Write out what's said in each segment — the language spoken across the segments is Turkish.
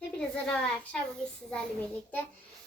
Hepinize merhaba arkadaşlar. Bugün sizlerle birlikte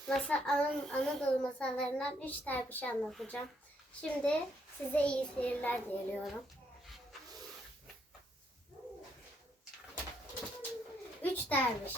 masa, An- Anadolu masallarından 3 tane bir şey anlatacağım. Şimdi size iyi seyirler diliyorum. Üç derviş.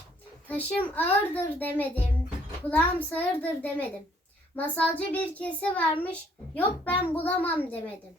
Taşım ağırdır demedim. Kulağım sağırdır demedim. Masalcı bir kese varmış. Yok ben bulamam demedim.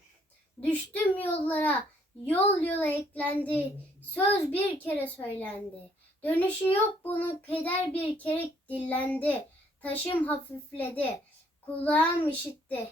Düştüm yollara. Yol yola eklendi. Söz bir kere söylendi. Dönüşü yok bunun keder bir kere dillendi. Taşım hafifledi. Kulağım işitti.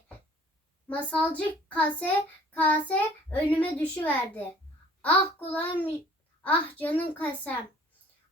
Masalcı kase kase önüme düşüverdi. Ah kulağım ah canım kasem.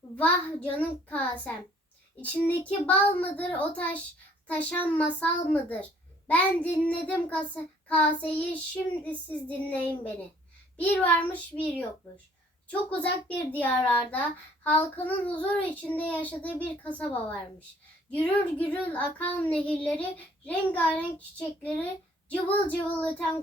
Vah canım kasem. İçindeki bal mıdır o taş taşan masal mıdır? Ben dinledim kase, kaseyi şimdi siz dinleyin beni. Bir varmış bir yokmuş. Çok uzak bir diyarlarda halkının huzur içinde yaşadığı bir kasaba varmış. Gürül gürül akan nehirleri, rengarenk çiçekleri, cıvıl cıvıl öten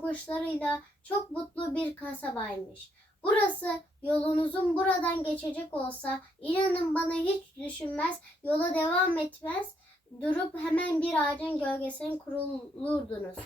kuşlarıyla çok mutlu bir kasabaymış. Burası yolunuzun buradan geçecek olsa inanın bana hiç düşünmez, yola devam etmez, durup hemen bir ağacın gölgesine kurulurdunuz.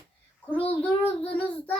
Kuruldururdunuz da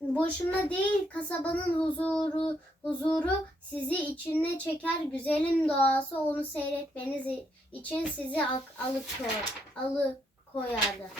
boşuna değil kasabanın huzuru huzuru sizi içine çeker güzelim doğası onu seyretmeniz için sizi alıkoyar, alıkoyardı.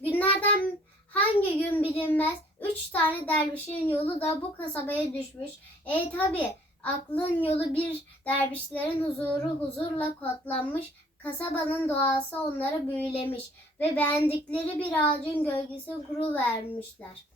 Günlerden hangi gün bilinmez üç tane dervişin yolu da bu kasabaya düşmüş. E tabi aklın yolu bir dervişlerin huzuru huzurla kodlanmış. Kasabanın doğası onları büyülemiş ve beğendikleri bir ağacın gölgesine kuru vermişler.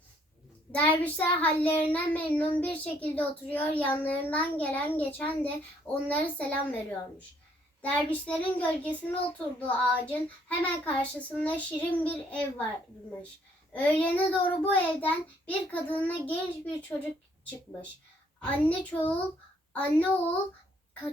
Dervişler hallerine memnun bir şekilde oturuyor, yanlarından gelen geçen de onlara selam veriyormuş. Dervişlerin gölgesine oturduğu ağacın hemen karşısında şirin bir ev varmış. Öğlene doğru bu evden bir kadınla genç bir çocuk çıkmış. Anne çoğul, anne oğul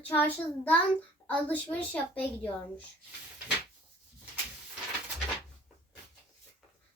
çarşıdan alışveriş yapmaya gidiyormuş.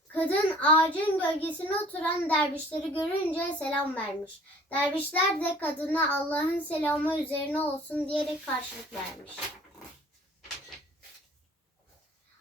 Kadın ağacın gölgesine oturan dervişleri görünce selam vermiş. Dervişler de kadına Allah'ın selamı üzerine olsun diyerek karşılık vermiş.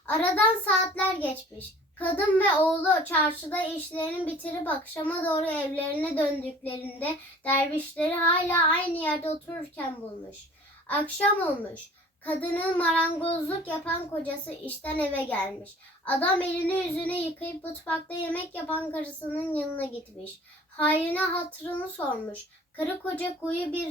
Aradan saatler geçmiş. Kadın ve oğlu çarşıda işlerini bitirip akşama doğru evlerine döndüklerinde dervişleri hala aynı yerde otururken bulmuş. Akşam olmuş. Kadının marangozluk yapan kocası işten eve gelmiş. Adam elini yüzünü yıkayıp mutfakta yemek yapan karısının yanına gitmiş. Haline hatırını sormuş. Karı koca koyu bir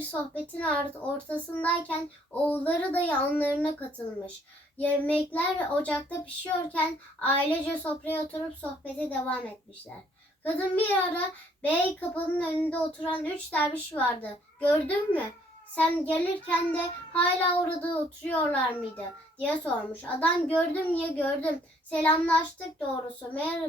sohbetin ortasındayken oğulları da yanlarına katılmış. Yemekler ocakta pişiyorken ailece sofraya oturup sohbete devam etmişler. Kadın bir ara bey kapının önünde oturan üç derviş vardı. Gördün mü? Sen gelirken de hala orada oturuyorlar mıydı? diye sormuş. Adam gördüm ya gördüm. Selamlaştık doğrusu. Mer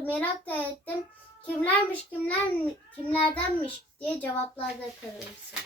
merak da ettim. Kimlermiş kimler kimlerdenmiş diye cevapladı karısı.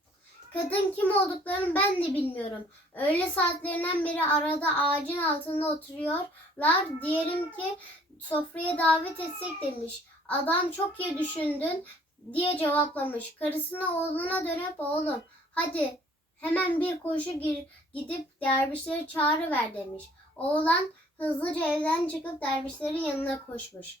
Kadın kim olduklarını ben de bilmiyorum. Öğle saatlerinden beri arada ağacın altında oturuyorlar. Diyelim ki sofraya davet etsek demiş. Adam çok iyi düşündün diye cevaplamış. Karısına oğluna dönüp oğlum hadi hemen bir koşu gir, gidip dervişleri çağırıver demiş. Oğlan hızlıca evden çıkıp dervişlerin yanına koşmuş.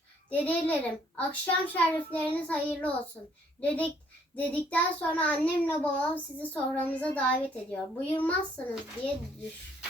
Dedelerim akşam şerifleriniz hayırlı olsun. Dedik, dedikten sonra annemle babam sizi soframıza davet ediyor. Buyurmazsınız diye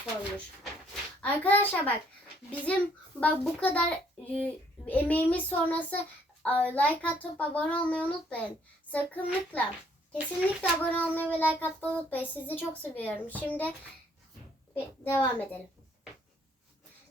sormuş. Arkadaşlar bak bizim bak bu kadar e, emeğimiz sonrası like atıp abone olmayı unutmayın. Sakınlıkla kesinlikle abone olmayı ve like atmayı unutmayın. Sizi çok seviyorum. Şimdi devam edelim.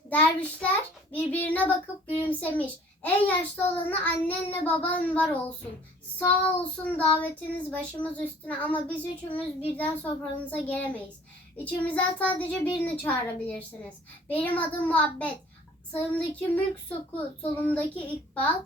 Dervişler birbirine bakıp gülümsemiş. En yaşlı olanı annenle baban var olsun. Sağ olsun davetiniz başımız üstüne ama biz üçümüz birden sofranıza gelemeyiz. İçimizden sadece birini çağırabilirsiniz. Benim adım Muhabbet. Sağımdaki mülk soku, solumdaki İkbal.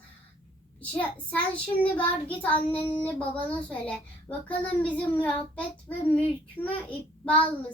Sen şimdi var git annenle babana söyle. Bakalım bizim muhabbet ve mülk mü İkbal mı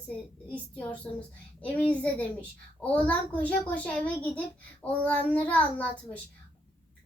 istiyorsunuz? Evinizde demiş. Oğlan koşa koşa eve gidip olanları anlatmış.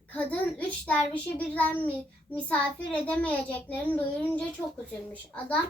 Kadın üç dervişi birden mi, misafir edemeyeceklerini duyunca çok üzülmüş. Adam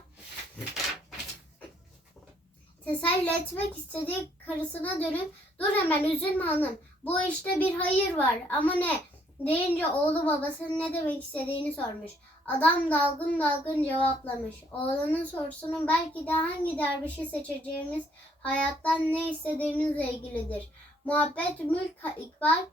teselli etmek istediği karısına dönüp dur hemen üzülme hanım. Bu işte bir hayır var ama ne? Deyince oğlu babasının ne demek istediğini sormuş. Adam dalgın dalgın cevaplamış. Oğlanın sorusunun belki de hangi dervişi seçeceğimiz hayattan ne istediğimizle ilgilidir. Muhabbet, mülk, ikbal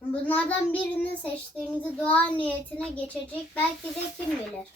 bunlardan birini seçtiğimizi dua niyetine geçecek belki de kim bilir.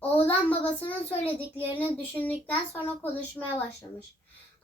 Oğlan babasının söylediklerini düşündükten sonra konuşmaya başlamış.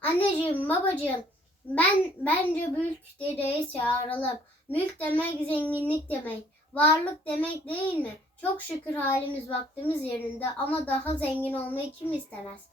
Anneciğim, babacığım, ben bence mülk dedeyi çağıralım. Mülk demek zenginlik demek, varlık demek değil mi? Çok şükür halimiz vaktimiz yerinde ama daha zengin olmayı kim istemez?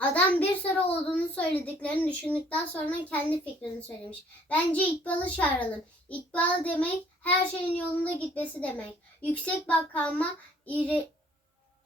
Adam bir süre olduğunu söylediklerini düşündükten sonra kendi fikrini söylemiş. Bence İkbal'ı çağıralım. İkbal demek her şeyin yolunda gitmesi demek. Yüksek makama ire,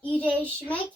ireşmek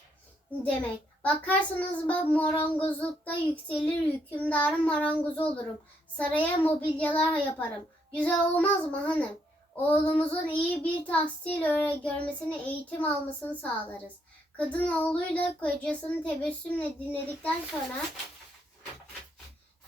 demek. Bakarsanız ben marangozlukta yükselir hükümdarın marangozu olurum. Saraya mobilyalar yaparım. Güzel olmaz mı hanım? Oğlumuzun iyi bir tahsil görmesini, eğitim almasını sağlarız. Kadın oğluyla kocasını tebessümle dinledikten sonra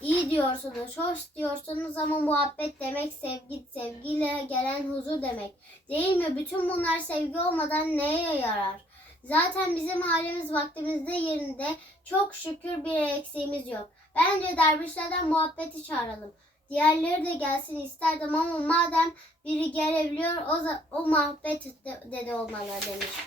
iyi diyorsunuz, hoş diyorsunuz ama muhabbet demek sevgi, sevgiyle gelen huzur demek. Değil mi? Bütün bunlar sevgi olmadan neye yarar? Zaten bizim halimiz vaktimizde yerinde çok şükür bir eksiğimiz yok. Bence dervişlerden muhabbeti çağıralım. Diğerleri de gelsin isterdim ama madem biri gelebiliyor o, o muhabbet de- dedi olmalı demiş.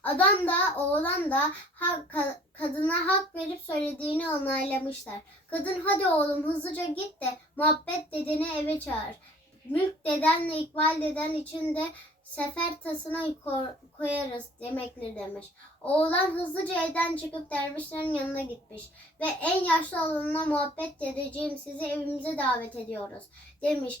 Adam da oğlan da ha- ka- kadına hak verip söylediğini onaylamışlar. Kadın hadi oğlum hızlıca git de muhabbet dedeni eve çağır. Mülk dedenle İkbal deden için de sefer tasına ko- koyarız demektir demiş. Oğlan hızlıca evden çıkıp dervişlerin yanına gitmiş ve en yaşlı olanına muhabbet dedeciğim sizi evimize davet ediyoruz demiş.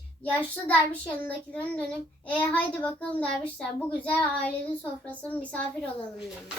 Yaşlı derviş yanındakilerin dönüp e haydi bakalım dervişler bu güzel ailenin sofrasına misafir olalım demiş.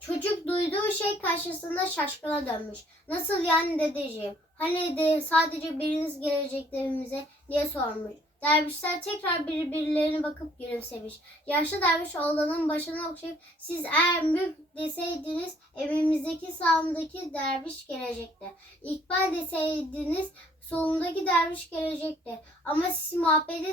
Çocuk duyduğu şey karşısında şaşkına dönmüş. Nasıl yani dedeciğim? Hani de sadece biriniz gelecekti evimize diye sormuş. Dervişler tekrar birbirlerine bakıp gülümsemiş. Yaşlı derviş oğlanın başını okşayıp siz eğer mülk deseydiniz evimizdeki sağındaki derviş gelecekti. İkbal deseydiniz solundaki derviş gelecekti. Ama siz muhabbeti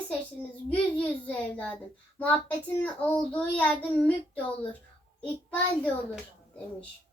seçtiniz. Yüz yüzlü evladım. Muhabbetin olduğu yerde mülk de olur. İkbal de olur demiş.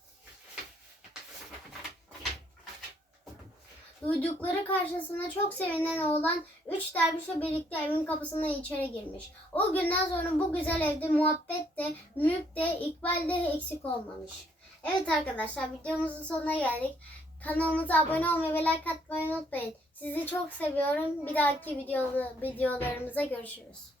Duydukları karşısında çok sevinen oğlan üç dervişle birlikte evin kapısına içeri girmiş. O günden sonra bu güzel evde muhabbet de, mülk de, ikbal de eksik olmamış. Evet arkadaşlar videomuzun sonuna geldik. Kanalımıza abone olmayı ve like atmayı unutmayın. Sizi çok seviyorum. Bir dahaki video, videolarımıza görüşürüz.